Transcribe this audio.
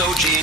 SOG